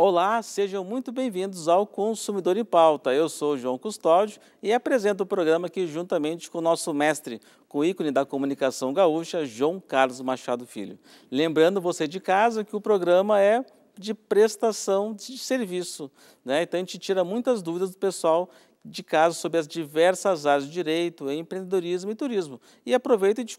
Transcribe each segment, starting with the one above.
Olá, sejam muito bem-vindos ao Consumidor em Pauta. Eu sou João Custódio e apresento o programa aqui juntamente com o nosso mestre, com o ícone da comunicação gaúcha, João Carlos Machado Filho. Lembrando você de casa que o programa é de prestação de serviço, né? Então a gente tira muitas dúvidas do pessoal de casa sobre as diversas áreas de direito, empreendedorismo e turismo. E aproveito e te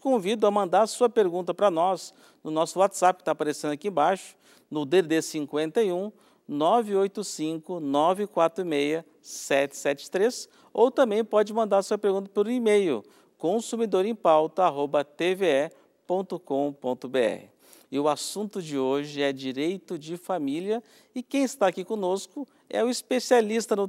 convido a mandar a sua pergunta para nós no nosso WhatsApp que está aparecendo aqui embaixo, no DD 51 985-946-773 ou também pode mandar sua pergunta por e-mail consumidorempauta.tve.com.br. E o assunto de hoje é direito de família e quem está aqui conosco é o especialista no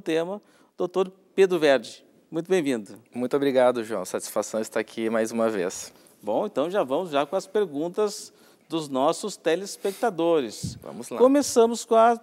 tema, doutor Pedro Verde. Muito bem-vindo. Muito obrigado, João. Satisfação estar aqui mais uma vez. Bom, então já vamos já com as perguntas dos nossos telespectadores. Vamos lá. Começamos com a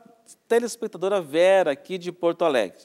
telespectadora Vera, aqui de Porto Alegre.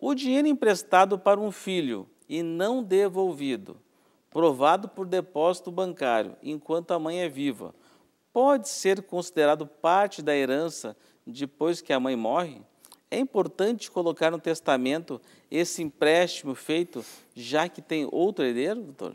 O dinheiro emprestado para um filho e não devolvido, provado por depósito bancário enquanto a mãe é viva, pode ser considerado parte da herança depois que a mãe morre? É importante colocar no testamento esse empréstimo feito, já que tem outro herdeiro, doutor?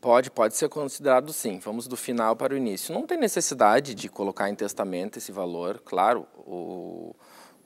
Pode, pode ser considerado sim. Vamos do final para o início. Não tem necessidade de colocar em testamento esse valor. Claro, o,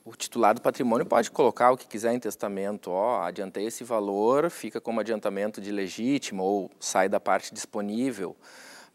o titular do patrimônio pode colocar o que quiser em testamento. Ó, adiantei esse valor, fica como adiantamento de legítimo ou sai da parte disponível.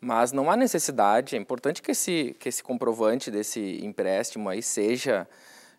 Mas não há necessidade. É importante que esse, que esse comprovante desse empréstimo aí seja,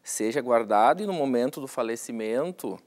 seja guardado e no momento do falecimento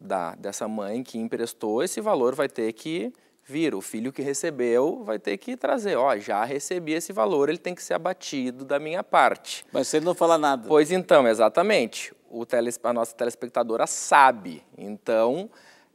da, dessa mãe que emprestou, esse valor vai ter que vir. O filho que recebeu vai ter que trazer, ó, já recebi esse valor, ele tem que ser abatido da minha parte. Mas se ele não falar nada. Pois então, exatamente. O teles, a nossa telespectadora sabe. Então,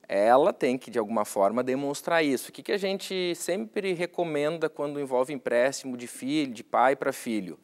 ela tem que, de alguma forma, demonstrar isso. O que, que a gente sempre recomenda quando envolve empréstimo de filho, de pai para filho?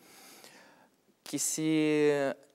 Que se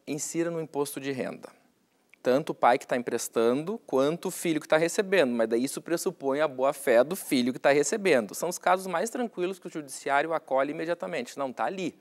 insira no imposto de renda tanto o pai que está emprestando quanto o filho que está recebendo, mas daí isso pressupõe a boa-fé do filho que está recebendo. São os casos mais tranquilos que o judiciário acolhe imediatamente. Não, está ali.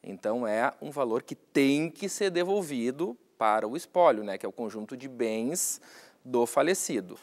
Então é um valor que tem que ser devolvido para o espólio, né, que é o conjunto de bens do falecido.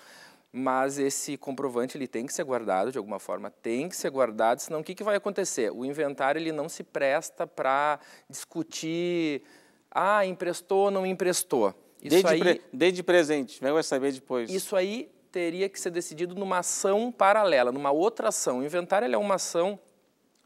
Mas esse comprovante ele tem que ser guardado de alguma forma, tem que ser guardado, senão o que, que vai acontecer? O inventário ele não se presta para discutir, ah, emprestou ou não emprestou isso aí, pre, desde presente, vai saber depois. Isso aí teria que ser decidido numa ação paralela, numa outra ação. O inventário é uma ação,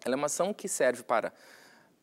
ela é uma ação que serve para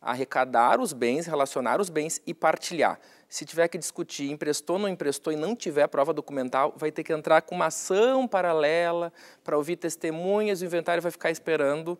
arrecadar os bens, relacionar os bens e partilhar. Se tiver que discutir emprestou, não emprestou e não tiver prova documental, vai ter que entrar com uma ação paralela para ouvir testemunhas, o inventário vai ficar esperando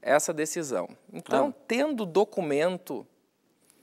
essa decisão. Então, ah. tendo documento,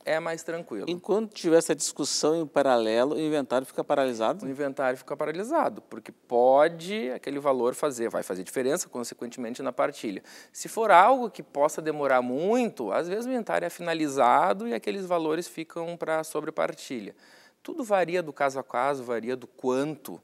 é mais tranquilo. Enquanto tiver essa discussão em paralelo, o inventário fica paralisado? O inventário fica paralisado, porque pode aquele valor fazer, vai fazer diferença, consequentemente, na partilha. Se for algo que possa demorar muito, às vezes o inventário é finalizado e aqueles valores ficam para sobrepartilha. Tudo varia do caso a caso, varia do quanto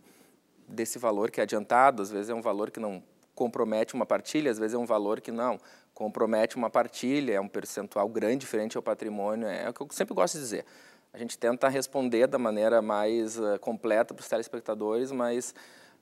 desse valor que é adiantado, às vezes é um valor que não compromete uma partilha, às vezes é um valor que não compromete uma partilha, é um percentual grande frente ao patrimônio, é o que eu sempre gosto de dizer. A gente tenta responder da maneira mais uh, completa para os telespectadores, mas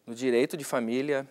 no direito de família,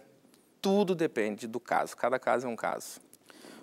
tudo depende do caso, cada caso é um caso.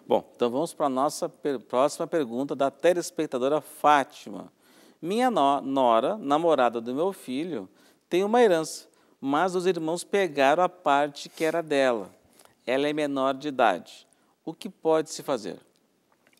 Bom, então vamos para a nossa per próxima pergunta da telespectadora Fátima. Minha no nora, namorada do meu filho, tem uma herança, mas os irmãos pegaram a parte que era dela. Ela é menor de idade o que pode se fazer?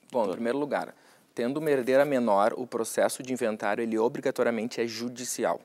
Bom, em primeiro lugar, tendo uma herdeira menor, o processo de inventário ele obrigatoriamente é judicial.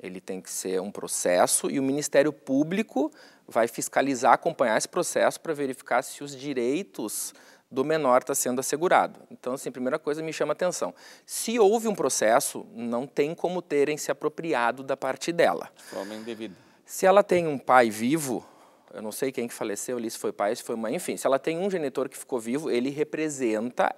Ele tem que ser um processo e o Ministério Público vai fiscalizar, acompanhar esse processo para verificar se os direitos do menor está sendo assegurado. Então, assim, primeira coisa me chama atenção. Se houve um processo, não tem como terem se apropriado da parte dela. De forma indevida. Se ela tem um pai vivo, eu não sei quem que faleceu ali, se foi pai, se foi mãe, enfim, se ela tem um genitor que ficou vivo, ele representa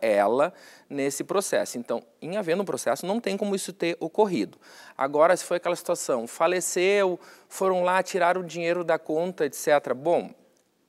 ela nesse processo. Então, em havendo um processo, não tem como isso ter ocorrido. Agora, se foi aquela situação, faleceu, foram lá, tiraram o dinheiro da conta, etc. Bom,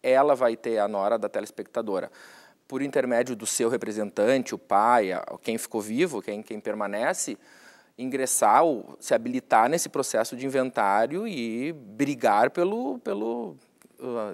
ela vai ter, a nora da telespectadora, por intermédio do seu representante, o pai, quem ficou vivo, quem, quem permanece, ingressar, se habilitar nesse processo de inventário e brigar pelo, pelo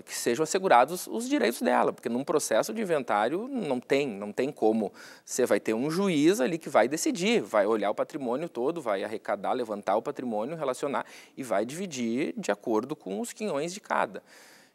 que sejam assegurados os direitos dela, porque num processo de inventário não tem, não tem como. Você vai ter um juiz ali que vai decidir, vai olhar o patrimônio todo, vai arrecadar, levantar o patrimônio, relacionar e vai dividir de acordo com os quinhões de cada.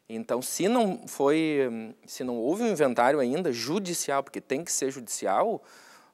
Então, se não foi, se não houve um inventário ainda judicial, porque tem que ser judicial,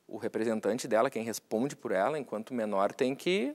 o representante dela, quem responde por ela, enquanto menor, tem que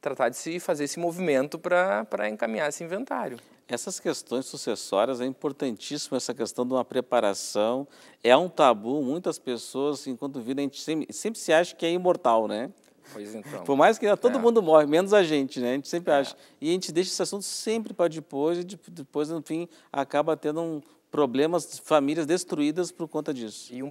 tratar de se fazer esse movimento para encaminhar esse inventário. Essas questões sucessórias é importantíssimo essa questão de uma preparação. É um tabu, muitas pessoas, enquanto vida, a gente sempre, sempre se acha que é imortal, né? Pois então. Por mais que todo é. mundo morre, menos a gente, né? A gente sempre é. acha. E a gente deixa esse assunto sempre para depois, e depois, no fim, acaba tendo um problemas, famílias destruídas por conta disso. E um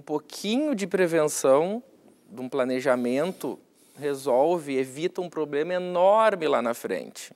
pouquinho de prevenção, de um planejamento, resolve, evita um problema enorme lá na frente.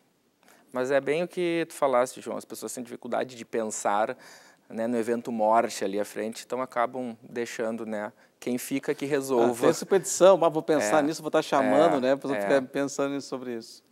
Mas é bem o que tu falaste, João, as pessoas têm dificuldade de pensar né, no evento morte ali à frente, então acabam deixando, né, quem fica que resolva. Ah, tem petição, mas vou pensar é, nisso, vou estar chamando, é, né, para é. ficar pensando sobre isso.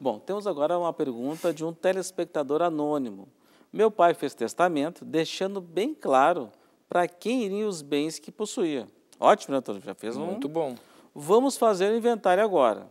Bom, temos agora uma pergunta de um telespectador anônimo. Meu pai fez testamento, deixando bem claro para quem iriam os bens que possuía. Ótimo, né, doutor? Já fez um. Muito bom. Vamos fazer o inventário agora.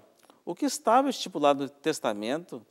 O que estava estipulado no testamento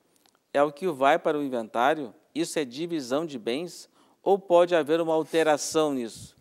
é o que vai para o inventário? Isso é divisão de bens? Ou pode haver uma alteração nisso?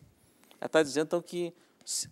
Ela está dizendo, então, que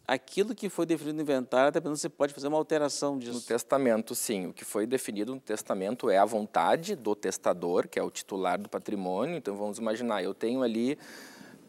aquilo que foi definido no inventário, até você pode fazer uma alteração disso. No testamento, sim. O que foi definido no testamento é a vontade do testador, que é o titular do patrimônio. Então, vamos imaginar, eu tenho ali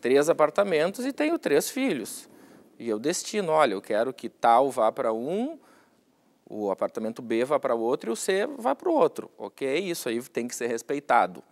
três apartamentos e tenho três filhos. E eu destino, olha, eu quero que tal vá para um, o apartamento B vá para o outro e o C vá para o outro. Ok? Isso aí tem que ser respeitado.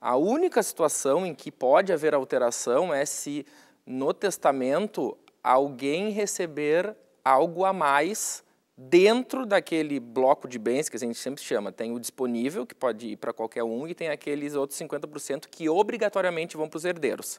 A única situação em que pode haver alteração é se no testamento alguém receber algo a mais dentro daquele bloco de bens que a gente sempre chama. Tem o disponível, que pode ir para qualquer um, e tem aqueles outros 50% que obrigatoriamente vão para os herdeiros.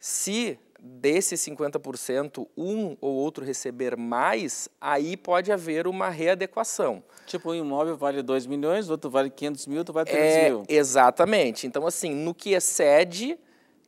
Se desses 50%, um ou outro receber mais, aí pode haver uma readequação. Tipo, um imóvel vale 2 milhões, outro vale 500 mil, outro vale 300 é, mil. Exatamente. Então, assim, no que excede,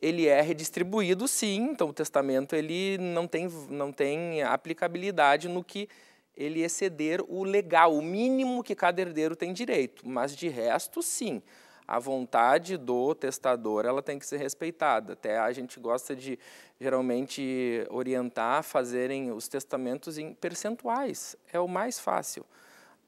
ele é redistribuído, sim. Então, o testamento ele não tem, não tem aplicabilidade no que ele exceder o legal, o mínimo que cada herdeiro tem direito. Mas, de resto, sim a vontade do testador ela tem que ser respeitada. Até a gente gosta de geralmente orientar a fazerem os testamentos em percentuais. É o mais fácil.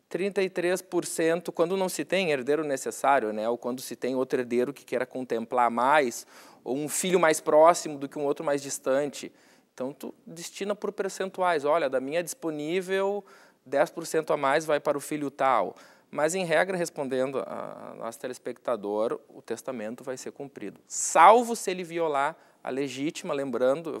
33% quando não se tem herdeiro necessário, né? ou quando se tem outro herdeiro que queira contemplar mais, ou um filho mais próximo do que um outro mais distante. Então, tu destina por percentuais. Olha, da minha disponível, 10% a mais vai para o filho tal. Mas, em regra, respondendo a nosso telespectador, o testamento vai ser cumprido. Salvo se ele violar a legítima, lembrando, eu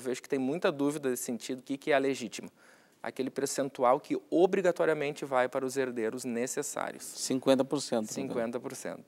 vejo que tem muita dúvida nesse sentido, o que é a legítima? Aquele percentual que obrigatoriamente vai para os herdeiros necessários. 50%. 50%.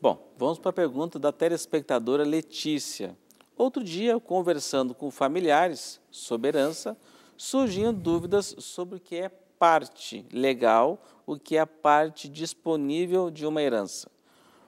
Bom, vamos para a pergunta da telespectadora Letícia. Outro dia, conversando com familiares sobre herança, surgiam dúvidas sobre o que é parte legal, o que é a parte disponível de uma herança.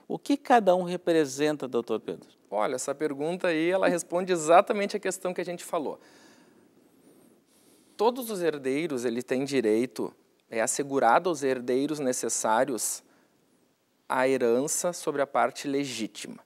O que cada um representa, doutor Pedro? Olha, essa pergunta aí, ela responde exatamente a questão que a gente falou. Todos os herdeiros, ele têm direito, é assegurado aos herdeiros necessários a herança sobre a parte legítima. O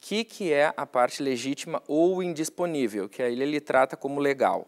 que, que é a parte legítima ou indisponível, que aí ele trata como legal?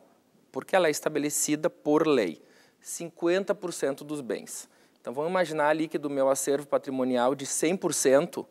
Porque ela é estabelecida por lei. 50% dos bens. Então vamos imaginar ali que do meu acervo patrimonial de 100%,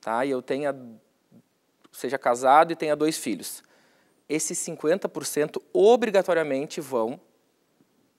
tá? E eu tenha seja casado e tenha dois filhos. Esses 50% obrigatoriamente vão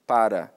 para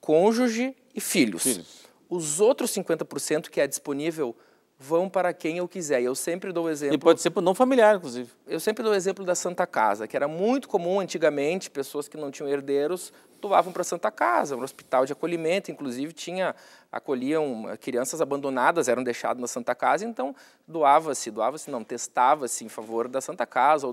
cônjuge e filhos. filhos. Os outros 50% que é disponível vão para quem eu quiser. Eu sempre dou o exemplo. E pode ser para não familiar, inclusive. Eu sempre dou o exemplo da Santa Casa, que era muito comum antigamente, pessoas que não tinham herdeiros doavam para a Santa Casa, um hospital de acolhimento, inclusive tinha acolhiam crianças abandonadas, eram deixadas na Santa Casa, então doava-se, doava-se não, testava-se em favor da Santa Casa ou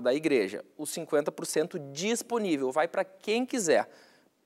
da igreja. O 50% disponível vai para quem quiser.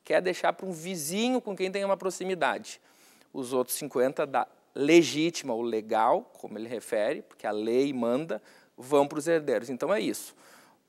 Quer deixar para um vizinho com quem tem uma proximidade. Os outros 50 da legítima ou legal, como ele refere, porque a lei manda, vão para os herdeiros. Então é isso.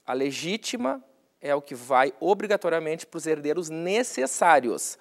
A legítima é o que vai obrigatoriamente para os herdeiros necessários,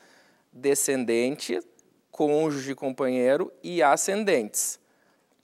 descendente, cônjuge, companheiro e ascendentes.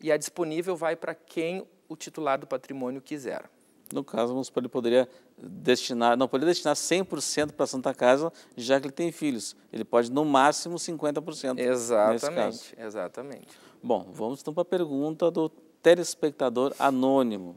E a disponível vai para quem o titular do patrimônio quiser. No caso, ele poderia destinar, não poderia destinar 100% para a Santa Casa, já que ele tem filhos. Ele pode, no máximo, 50% Exatamente, exatamente. Bom, vamos então para a pergunta do telespectador anônimo.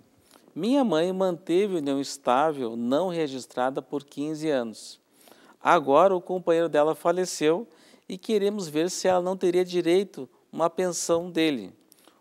Minha mãe manteve união estável não registrada por 15 anos. Agora o companheiro dela faleceu e queremos ver se ela não teria direito a uma pensão dele.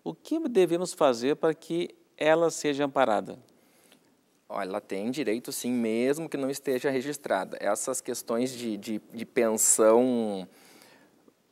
O que devemos fazer para que ela seja amparada? Ela tem direito sim, mesmo que não esteja registrada. Essas questões de, de, de pensão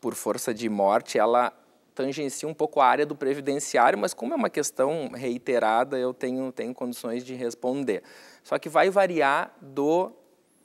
por força de morte, ela tangencia um pouco a área do previdenciário, mas como é uma questão reiterada, eu tenho, tenho condições de responder. Só que vai variar do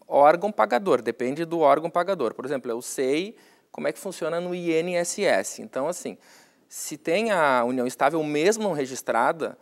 órgão pagador, depende do órgão pagador. Por exemplo, eu sei como é que funciona no INSS. Então, assim, se tem a união estável mesmo não registrada,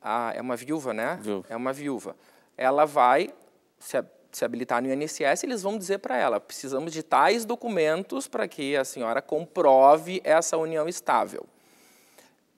a, é uma viúva, né? Viúva. É uma viúva. Ela vai se, se habilitar no INSS, eles vão dizer para ela: precisamos de tais documentos para que a senhora comprove essa união estável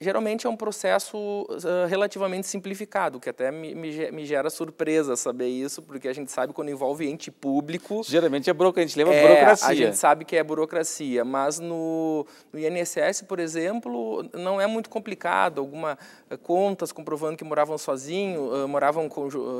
geralmente é um processo uh, relativamente simplificado, que até me, me, me, gera surpresa saber isso, porque a gente sabe quando envolve ente público... Geralmente é burocracia, a gente lembra é, burocracia. A gente sabe que é burocracia, mas no, no INSS, por exemplo, não é muito complicado. Alguma uh, contas comprovando que moravam sozinhos, uh, moravam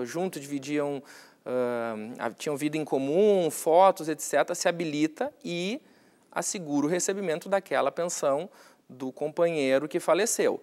junto, dividiam, tinham vida em comum, fotos, etc., se habilita e assegura o recebimento daquela pensão do companheiro que faleceu.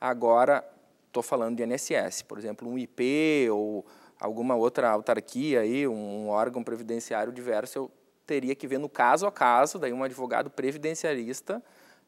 Agora, estou falando de INSS, por exemplo, um IP ou alguma outra autarquia, aí, um órgão previdenciário diverso, eu teria que ver no caso a caso, daí um advogado previdenciarista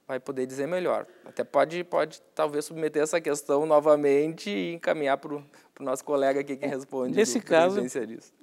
vai poder dizer melhor. Até pode, pode talvez submeter essa questão novamente e encaminhar para o nosso colega aqui que responde. Nesse caso,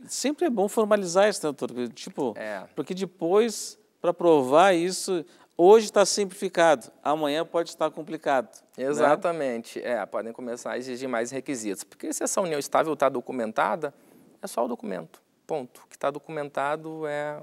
sempre é bom formalizar isso, né, doutor? Tipo, é. porque depois, para provar isso, Hoje está simplificado, amanhã pode estar complicado. Né? Exatamente. Né? É, podem começar a exigir mais requisitos. Porque se essa união estável está documentada, é só o documento. Ponto. O que está documentado é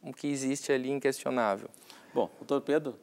o que existe ali inquestionável. Bom, doutor Pedro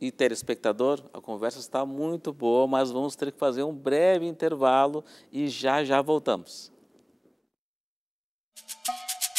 e telespectador, a conversa está muito boa, mas vamos ter que fazer um breve intervalo e já já voltamos.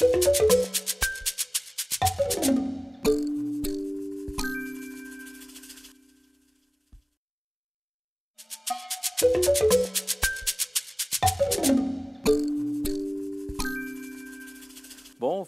Bom,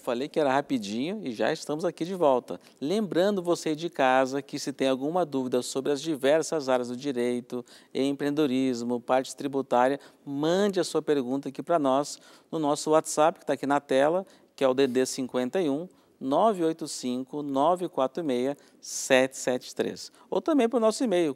falei que era rapidinho e já estamos aqui de volta. Lembrando você de casa que se tem alguma dúvida sobre as diversas áreas do direito, empreendedorismo, parte tributária, mande a sua pergunta aqui para nós no nosso WhatsApp que está aqui na tela, que é o DD 51 985 946 773. Ou também para o nosso e-mail,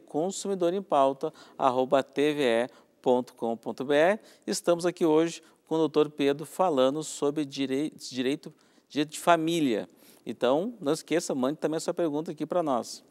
consumidorempauta.tve.com.br. Estamos aqui hoje com o doutor Pedro falando sobre direito, direito, de família. Então, não esqueça, mande também a sua pergunta aqui para nós.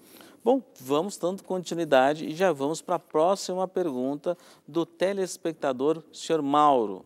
Bom, vamos dando continuidade e já vamos para a próxima pergunta do telespectador, senhor Mauro.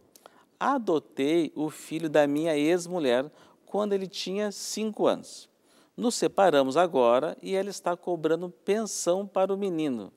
Adotei o filho da minha ex-mulher quando ele tinha cinco anos. Nos separamos agora e ela está cobrando pensão para o menino,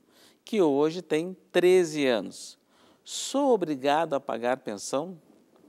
que hoje tem 13 anos. Sou obrigado a pagar pensão?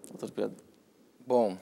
Doutor Pedro. Bom,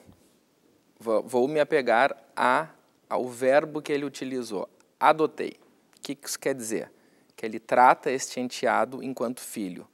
vou me apegar a, ao verbo que ele utilizou. Adotei. O que isso quer dizer? Que ele trata este enteado enquanto filho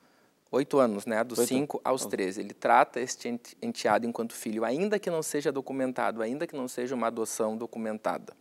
oito anos, né? Dos cinco aos treze. Ele trata este enteado enquanto filho, ainda que não seja documentado, ainda que não seja uma adoção documentada.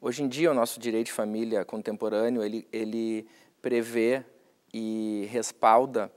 Hoje em dia, o nosso direito de família contemporâneo, ele, ele prevê e respalda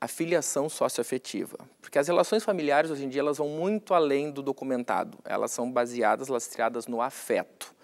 a filiação socioafetiva. Porque as relações familiares, hoje em dia, elas vão muito além do documentado. Elas são baseadas, lastreadas no afeto.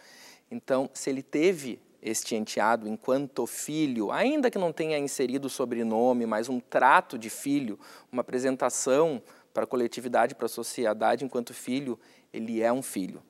Então, se ele teve este enteado enquanto filho, ainda que não tenha inserido o sobrenome, mas um trato de filho, uma apresentação para a coletividade, para a sociedade enquanto filho, ele é um filho.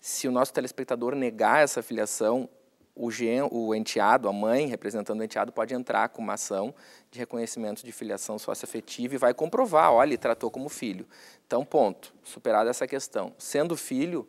Se o nosso telespectador negar essa filiação, o, gen, o enteado, a mãe representando o enteado, pode entrar com uma ação de reconhecimento de filiação socioafetiva e vai comprovar, olha, ele tratou como filho. Então, ponto, superada essa questão. Sendo filho,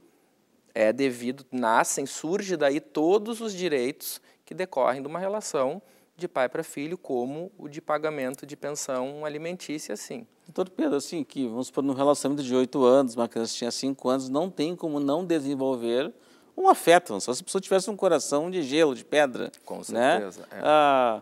é devido, nascem, surge daí todos os direitos que decorrem de uma relação de pai para filho, como o de pagamento de pensão alimentícia, sim. Doutor Pedro, assim, que vamos supor, num relacionamento de oito anos, uma criança tinha cinco anos, não tem como não desenvolver um afeto, só se a pessoa tivesse um coração de gelo, de pedra. Com né? certeza. Né? É. Ah,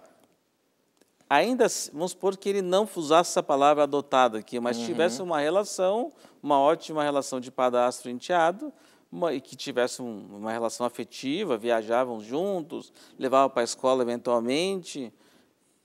ainda, vamos supor que ele não usasse essa palavra adotada aqui, mas uhum. tivesse uma relação, uma ótima relação de padastro enteado, uma, e que tivesse um, uma relação afetiva, viajavam juntos, levavam para a escola eventualmente.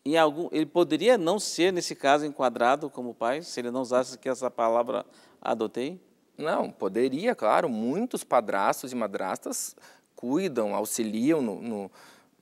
Em algum, ele poderia não ser, nesse caso, enquadrado como pai, se ele não usasse essa palavra adotei? Não, poderia, claro. Muitos padrastos e madrastas cuidam, auxiliam no, no,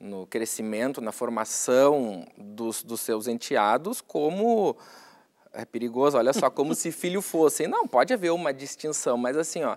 no crescimento, na formação dos, dos seus enteados, como é perigoso, olha só, como se filho fossem. Não, pode haver uma distinção, mas assim, ó,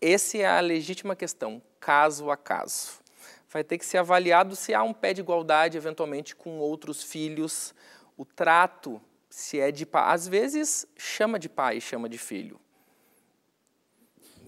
essa é a legítima questão, caso a caso. Vai ter que ser avaliado se há um pé de igualdade, eventualmente, com outros filhos, o trato, se é de pai. Às vezes, chama de pai, chama de filho.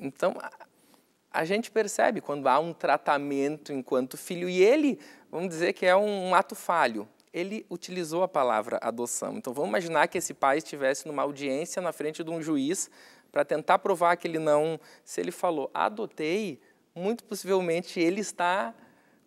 Então, a gente percebe quando há um tratamento enquanto filho, e ele, vamos dizer que é um, ato falho, ele utilizou a palavra adoção. Então, vamos imaginar que esse pai estivesse numa audiência na frente de um juiz para tentar provar que ele não. Se ele falou adotei, muito possivelmente ele está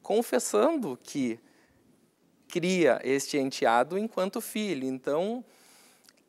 confessando que cria este enteado enquanto filho. Então,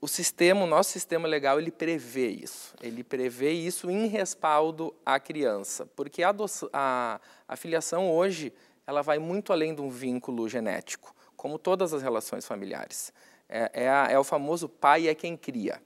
o sistema, o nosso sistema legal, ele prevê isso. Ele prevê isso em respaldo à criança, porque a, a, a filiação hoje ela vai muito além de um vínculo genético, como todas as relações familiares. É, é, a, é o famoso pai é quem cria.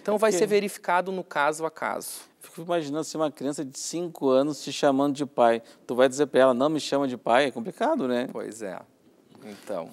Então vai ser verificado no caso a caso. Fico imaginando se uma criança de 5 anos te chamando de pai. Tu vai dizer para ela, não me chama de pai, é complicado, né? Pois é. Então.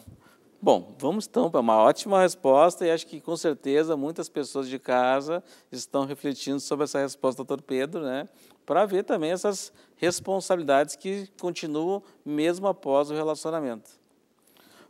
Bom, vamos então para uma ótima resposta e acho que com certeza muitas pessoas de casa estão refletindo sobre essa resposta do doutor Pedro, né? Para ver também essas responsabilidades que continuam mesmo após o relacionamento.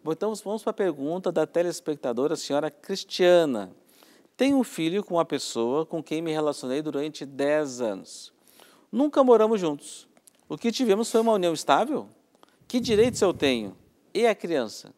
Bom, então vamos para a pergunta da telespectadora, senhora Cristiana. Tenho um filho com uma pessoa com quem me relacionei durante 10 anos. Nunca moramos juntos. O que tivemos foi uma união estável? Que direitos eu tenho? E a criança?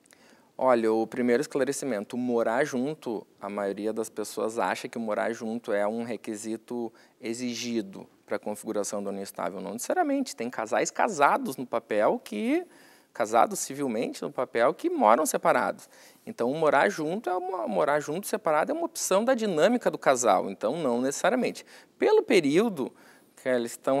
Olha, o primeiro esclarecimento, morar junto, a maioria das pessoas acha que morar junto é um requisito exigido para a configuração da união estável. Não necessariamente, tem casais casados no papel que casados civilmente no papel que moram separados. Então, morar junto é uma, morar junto separado é uma opção da dinâmica do casal. Então, não necessariamente. Pelo período que eles estão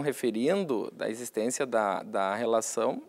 referindo da existência da, da relação,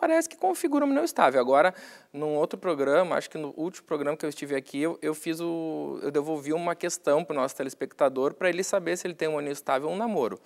parece que configura uma união estável. Agora, num outro programa, acho que no último programa que eu estive aqui, eu, eu fiz o, eu devolvi uma questão para o nosso telespectador para ele saber se ele tem uma união estável ou um namoro.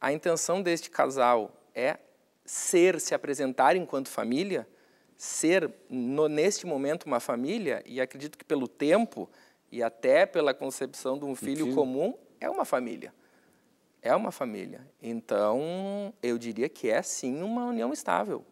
A intenção deste casal é ser, se apresentar enquanto família, ser no, neste momento uma família, e acredito que pelo tempo e até pela concepção de um filho, filho comum, é uma família. É uma família. Então, eu diria que é sim uma união estável.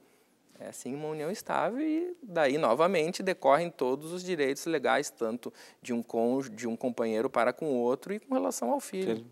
É sim uma união estável e daí, novamente, decorrem todos os direitos legais, tanto de um cônjuge, de um companheiro para com o outro e com relação ao filho.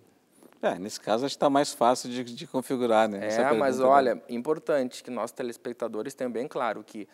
É, nesse caso acho que está mais fácil de, de configurar, né? É, mas olha, importante que nossos telespectadores tenham bem claro que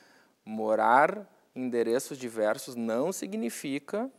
morar em endereços diversos não significa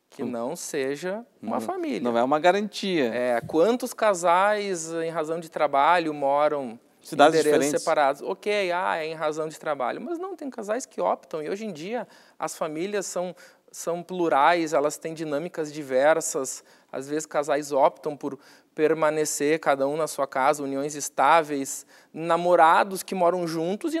que hum. não seja uma não, família. Não é uma garantia. É, quantos casais, em razão de trabalho, moram Cidades diferentes. separados? Ok, ah, é em razão de trabalho. Mas não, tem casais que optam. E hoje em dia as famílias são, são plurais, elas têm dinâmicas diversas. Às vezes casais optam por permanecer cada um na sua casa, uniões estáveis, namorados que moram juntos e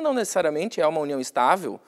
não necessariamente é uma união estável.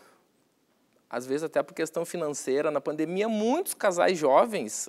Às vezes até por questão financeira, na pandemia muitos casais jovens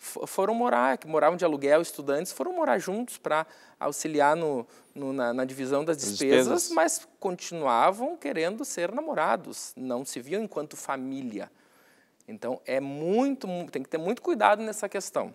foram morar, que moravam de aluguel, estudantes, foram morar juntos para auxiliar no, no, na, na, divisão das despesas, despesas, mas continuavam querendo ser namorados, não se viam enquanto família. Então é muito, tem que ter muito cuidado nessa questão.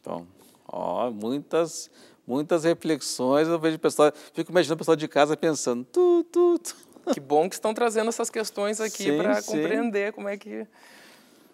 Então, ó, muitas, muitas reflexões. Eu vejo pessoal, fico imaginando o pessoal de casa pensando, tu, tu, tu. Que bom que estão trazendo essas questões aqui para compreender como é que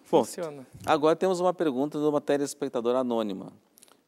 Bom, funciona. Agora temos uma pergunta de uma telespectadora anônima.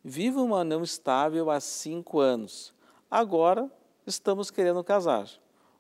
Vivo uma união estável há cinco anos. Agora estamos querendo casar.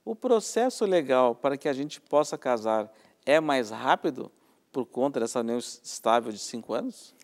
O processo legal para que a gente possa casar é mais rápido por conta dessa união estável de cinco anos?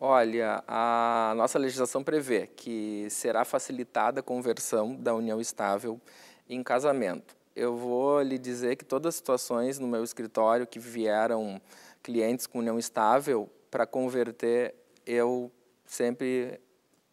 Olha, a nossa legislação prevê que será facilitada a conversão da união estável em casamento. Eu vou lhe dizer que todas as situações no meu escritório que vieram clientes com união estável, para converter, eu sempre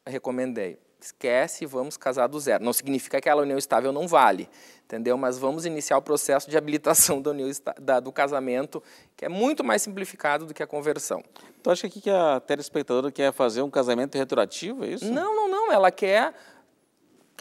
recomendei. Esquece, vamos casar do zero. Não significa que aquela união estável não vale, entendeu? Mas vamos iniciar o processo de habilitação da união, da, do casamento, que é muito mais simplificado do que a conversão. Tu acha que a telespectadora quer fazer um casamento retroativo, é isso? Não, não, não. Ela quer...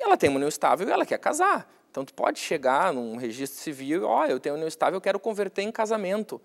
Ela tem uma união estável e ela quer casar. Então, tu pode chegar num registro civil e, ó, oh, eu tenho união estável, eu quero converter em casamento.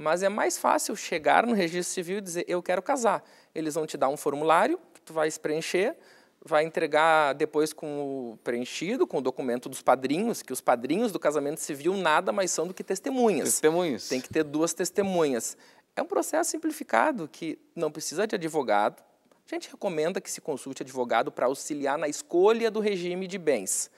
Mas é mais fácil chegar no registro civil e dizer, eu quero casar. Eles vão te dar um formulário que tu vai preencher, vai entregar depois com o preenchido, com o documento dos padrinhos, que os padrinhos do casamento civil nada mais são do que testemunhas. Testemunhas. Tem que ter duas testemunhas. É um processo simplificado que não precisa de advogado. A gente recomenda que se consulte advogado para auxiliar na escolha do regime de bens.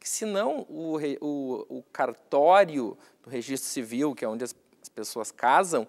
Que senão o, o, o cartório do registro civil, que é onde as pessoas casam,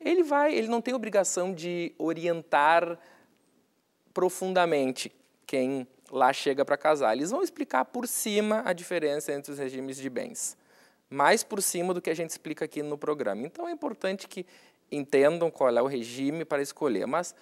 ele vai, ele não tem obrigação de orientar profundamente quem lá chega para casar. Eles vão explicar por cima a diferença entre os regimes de bens, mais por cima do que a gente explica aqui no programa. Então é importante que entendam qual é o regime para escolher, mas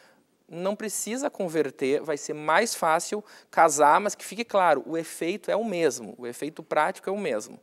não precisa converter, vai ser mais fácil casar, mas que fique claro, o efeito é o mesmo, o efeito prático é o mesmo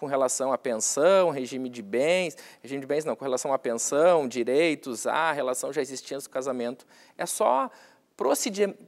com relação à pensão, regime de bens, regime de bens não, com relação à pensão, direitos, a relação já existia no casamento. É só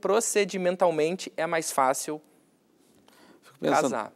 procedimentalmente é mais fácil pensando, casar.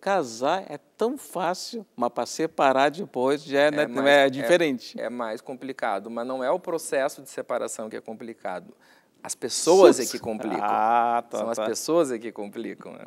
Casar é tão fácil, mas para separar depois já é, é, né, mais, é diferente. É, é, mais complicado, mas não é o processo de separação que é complicado. As pessoas Sus. é que complicam. Ah, tá, São tá. as pessoas é que complicam. Né?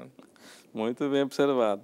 Muito bem observado.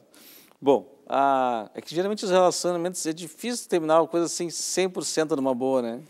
Bom, ah, é que geralmente os relacionamentos é difícil terminar uma coisa assim 100% numa boa, né?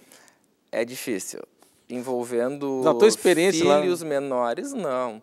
É difícil. Envolvendo Na tua experiência filhos lá... menores, não.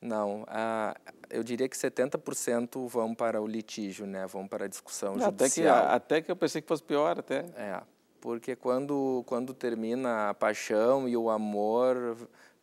Não. Ah, eu diria que 70% vão para o litígio, né? Vão para a discussão até judicial. Que, até que eu pensei que fosse pior, até. É, porque quando, quando termina a paixão e o amor,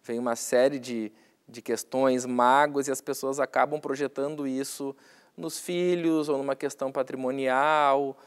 vem uma série de, de questões, mágoas, e as pessoas acabam projetando isso nos filhos ou numa questão patrimonial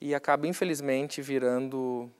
e acaba infelizmente virando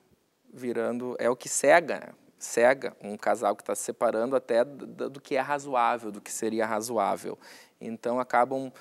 virando é o que cega cega um casal que está se separando até do, do, que é razoável do que seria razoável. Então acabam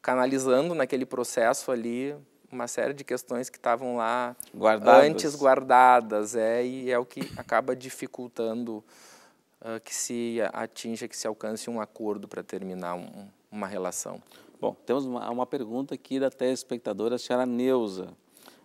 canalizando naquele processo ali uma série de questões que estavam lá guardadas. antes guardadas é e é o que acaba dificultando uh, que se atinja que se alcance um acordo para terminar um, uma relação Bom, temos uma, uma pergunta aqui da telespectadora, a senhora Neuza.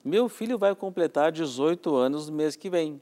Meu filho vai completar 18 anos no mês que vem.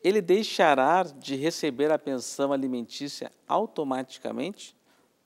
Ele deixará de receber a pensão alimentícia automaticamente,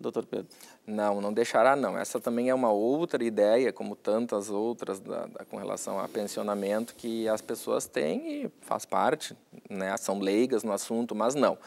doutor Pedro? Não, não deixará não. Essa também é uma outra ideia, como tantas outras da, da, com relação a pensionamento que as pessoas têm e faz parte, né? são leigas no assunto, mas não.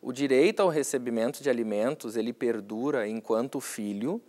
O direito ao recebimento de alimentos, ele perdura enquanto filho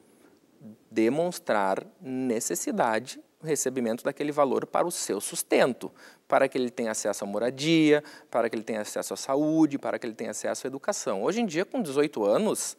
demonstrar necessidade o recebimento daquele valor para o seu sustento, para que ele tenha acesso à moradia, para que ele tenha acesso à saúde, para que ele tenha acesso à educação. Hoje em dia, com 18 anos,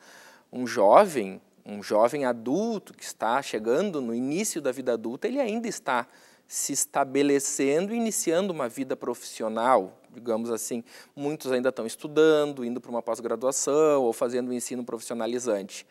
um jovem, um jovem adulto que está chegando no início da vida adulta, ele ainda está se estabelecendo e iniciando uma vida profissional, digamos assim, muitos ainda estão estudando, indo para uma pós-graduação ou fazendo um ensino profissionalizante.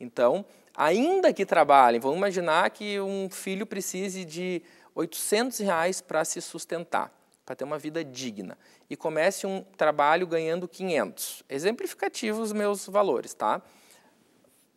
Então, ainda que trabalhem, vamos imaginar que um filho precise de 800 reais para se sustentar, para ter uma vida digna, e comece um trabalho ganhando 500. Exemplificativo os meus valores, tá?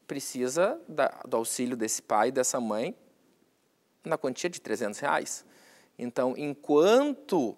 Precisa da, do auxílio desse pai e dessa mãe na quantia de 300 reais. Então, enquanto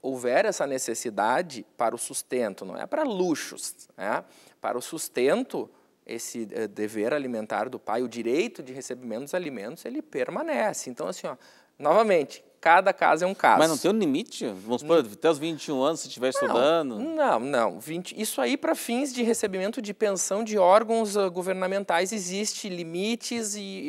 houver essa necessidade para o sustento, não é para luxos, né? para o sustento, esse eh, dever alimentar do pai, o direito de recebimento dos alimentos, ele permanece. Então, assim, ó, novamente, cada caso é um caso. Mas não tem um limite? Vamos supor, até os 21 anos, se estiver estudando? Não, não. 20, isso aí, para fins de recebimento de pensão de órgãos uh, governamentais, existe limites e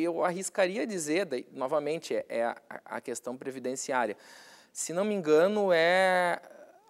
eu arriscaria dizer, daí, novamente, é, é a, a questão previdenciária. Se não me engano, é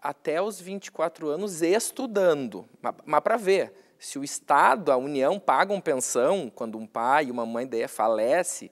até os 24 anos estudando. Mas, mas para ver, se o Estado, a União, pagam pensão quando um pai e uma mãe daí falece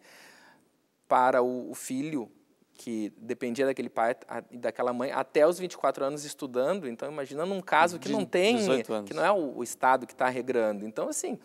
para o, o filho que dependia daquele pai e daquela mãe até os 24 anos estudando. Então, imagina num caso que não tem, que não é o, o Estado que está regrando. Então, assim,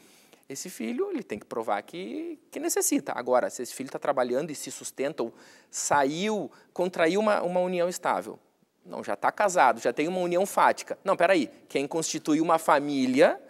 esse filho ele tem que provar que, que necessita. Agora, se esse filho está trabalhando e se sustenta, ou saiu, contraiu uma, uma união estável, não, já está casado, já tem uma união fática. Não, peraí, quem constitui uma família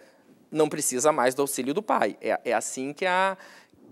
não precisa mais do auxílio do pai. É, é assim que, a,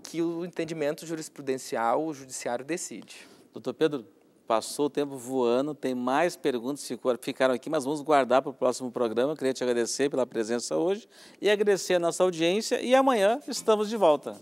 que o entendimento jurisprudencial, o judiciário decide. Doutor Pedro, passou o tempo voando, tem mais perguntas que ficaram aqui, mas vamos guardar para o próximo programa. Queria te agradecer pela presença hoje e agradecer a nossa audiência e amanhã estamos de volta.